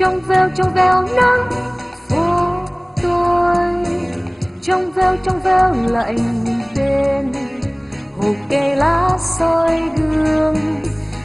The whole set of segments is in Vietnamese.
trong veo trong veo nắng phố tôi. Trong veo trong veo lạnh tên. Hồ cây lá soi gương,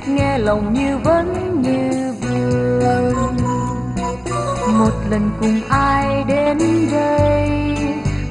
nghe lòng như vẫn như vương. Một lần cùng ai đến đây,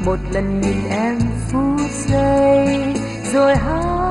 một lần nhìn em phút giây, rồi hát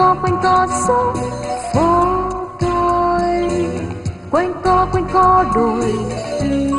co quanh co số phố tôi. Quanh co quanh co đồi đi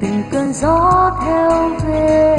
từng cơn gió theo về,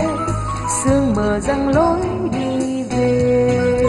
sương mờ răng lối đi về.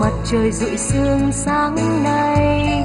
Mặt trời rụi sương sáng nay,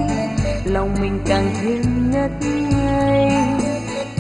lòng mình càng thêm ngất ngây.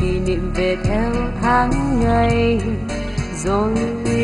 Kỷ niệm về theo tháng ngày, rồi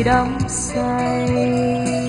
đắm say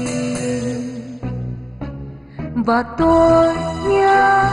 và tôi nhớ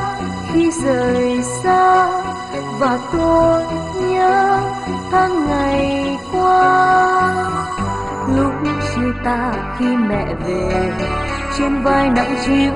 khi rời xa. Và tôi nhớ tháng ngày qua. Lúc chia ta khi mẹ về, trên vai nặng chịu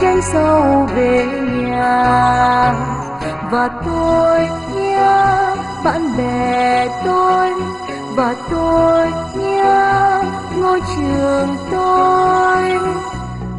gánh sâu về nhà. Và tôi nhớ bạn bè tôi. Và tôi nhớ ngôi trường tôi.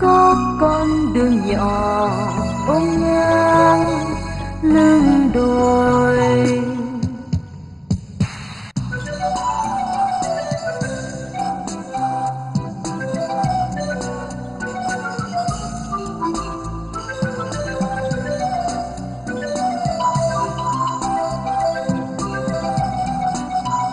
Có con đường nhỏ ôm ngang lưng đồi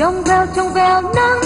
trong veo trong veo nắng,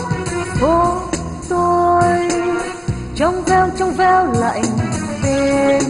phố tôi. Trong veo trong veo lạnh đêm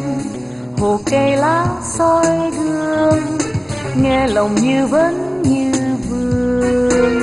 hồ cây lá soi gương. Nghe lòng như vẫn như vương.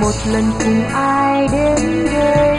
Một lần cùng ai đến đây,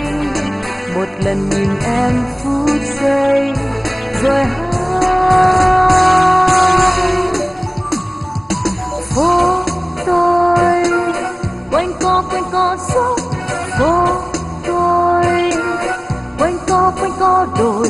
một lần nhìn em phút giây, rồi hát. Gió đổi đồi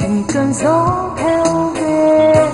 từng cơn gió theo về,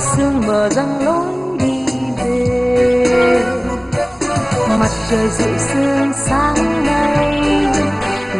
sương mờ răng lối đi về. Mặt trời dịu sương sáng nay,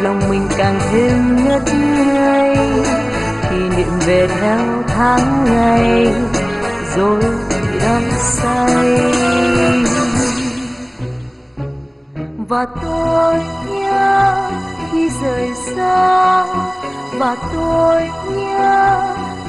lòng mình càng thêm ngất ngây kỷ niệm về theo tháng ngày, rồi đắm say. Và tôi nhớ khi rời xa. Và tôi nhớ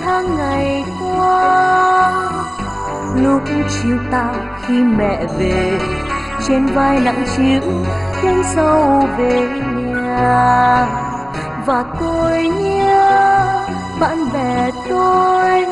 tháng ngày qua, lúc chiều tà khi mẹ về, trên vai nặng chiếc gánh sâu về nhà. Và tôi nhớ bạn bè tôi,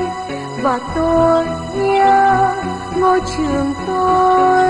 và tôi nhớ ngôi trường tôi.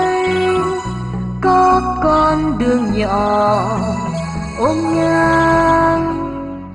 Có con đường nhỏ ôm ngang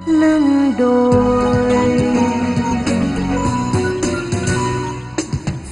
lưng đồi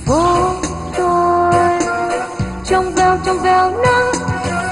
phố tôi trong veo trong veo nắng.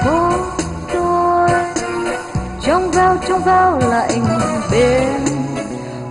Phố tôi trong veo trong veo lạnh bên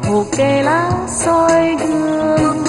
hồ cây lá soi gương,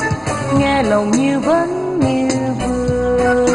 nghe lòng như vẫn như vương.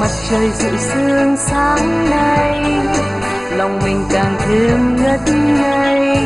Mặt trời dịu sương sáng nay lòng mình càng thêm ngất ngây.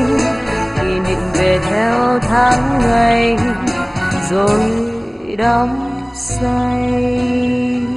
Khi định về theo tháng ngày, rồi đắm say.